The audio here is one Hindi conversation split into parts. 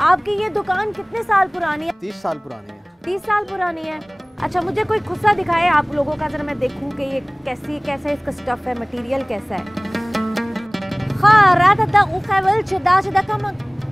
आपकी ये दुकान कितने साल पुरानी है? तीस साल पुरानी है। तीस साल पुरानी है। अच्छा मुझे कोई खुस्सा दिखाए आप लोगों का जरा मैं देखूँ कि ये कैसी कैसा इसका स्टफ़ है मटेरियल कैसा है। हाँ रात दा उखैवल चिदा चिदा कम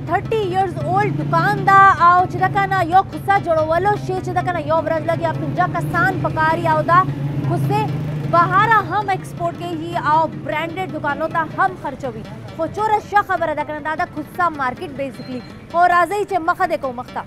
30 इयर्स ओल्ड दुकान दा आओ चिदा का ना यो खुस्सा जोड़ो वलो शे चिदा का ना यो ब्रज लगी आप जा कसान पकारी आओ दा खुस्से बहारा हम एक्सपोर्ट के ही आओ ब्रांडेड दुकानों ता हम खर्चो भी। खोचोर शा खबर अदा करना दादा खुस्सा मार्केट बेसिकली और राजे चे मखा देखो मखता।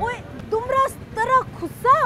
ओए तुमरा तरह खुस्सा?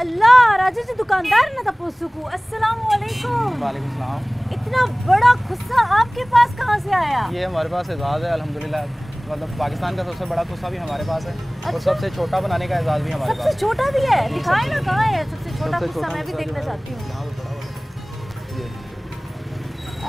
अल्लाह राजे जी दुकानदार ना था पोसुकू अस्सलाम वालेकुम वालेकुम सलाम। इतना बड़ा आपके पास कहाँ से आया? ये हमारे पास एजाज़ है अल्हम्दुलिल्लाह। मतलब पाकिस्तान का सबसे बड़ा खुस्सा भी हमारे पास है अच्छा? और। सबसे छोटा बनाने का एजाज़ भी हमारे सबसे पास छोटा भी है? दिखाए ना कहाँ है? सबसे छोटा सबसे मैं भी देखना चाहती हूँ।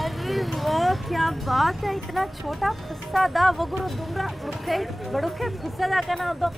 अरे वाह क्या बात है इतना छोटा खुस्सा दा वगुरु दुमरा रुखे बड़ुखे खुस्सा दा का नाम तो।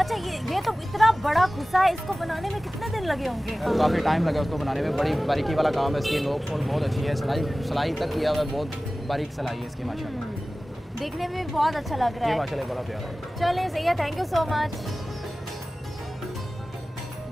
अच्छा ये ये तो इतना बड़ा खुस्सा है इसको बनाने में कितने दिन लगे होंगे? काफ़ी टाइम लगा उसको बनाने में बड़ी बारीकी वाला काम है इसकी नोक बहुत अच्छी है सिलाई सिलाई तक किया हुआ है बहुत बारीक सिलाई है इसकी माशाल्लाह। देखने में भी बहुत अच्छा लग रहा है। माशाल्लाह बड़ा प्यारा है। चले सही है थैंक यू सो मच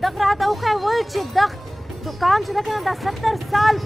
दख रहा था उखे वल ची दख। दुकान ची दखना दा सत्तर साल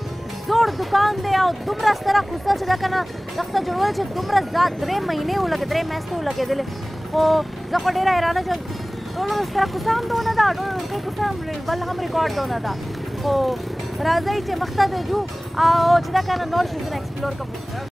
जोड़ दुकान दे आओ। दुमरा स्तरा खुसा ची दखना। दखता जुड़वल ची दुमरा जा द्रे महीने हो लगे द्रे मैस हो लगे दिले। ओ जको डेरा हैराना जो डोलो स्तरा खुसा हम दोना दा डोलो के खुसा हम बल हम रिकॉर्ड दोना दा ओ राजाई चे मख्ता दे जू। आओ ची दखना नॉर्थ शिजन एक्सप्लोर कबू